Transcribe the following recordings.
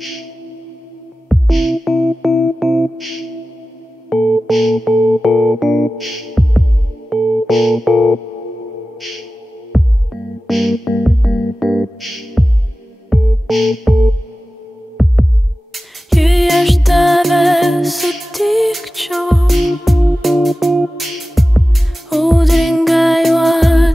Thank you.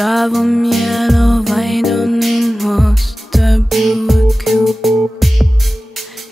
tavo mielo veido nuostabių akių.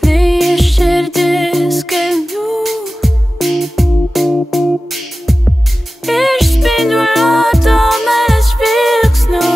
Nei širdis kelių. Išspinduliuoto mes vilksnų.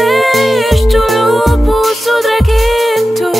Nei iš tų lūpų sudragintų.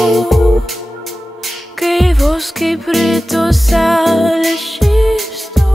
Kaivos kaip rytų saulė šysto.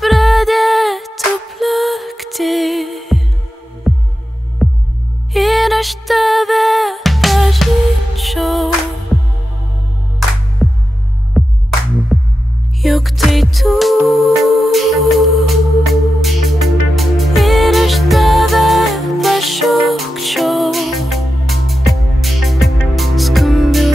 brede toplulukti Yenishdi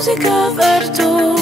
música aberto.